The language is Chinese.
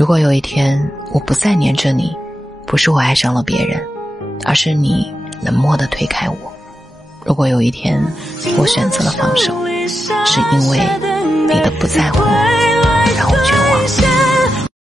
如果有一天我不再黏着你不是我爱上了别人而是你冷漠的推开我。如果有一天我选择了放手是因为你的不在乎。